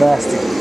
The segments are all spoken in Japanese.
nasty.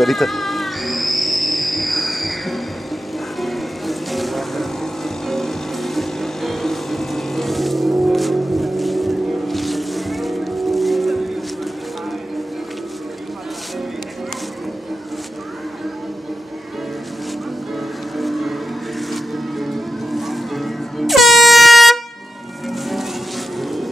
favorita.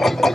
Ha ha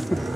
ha.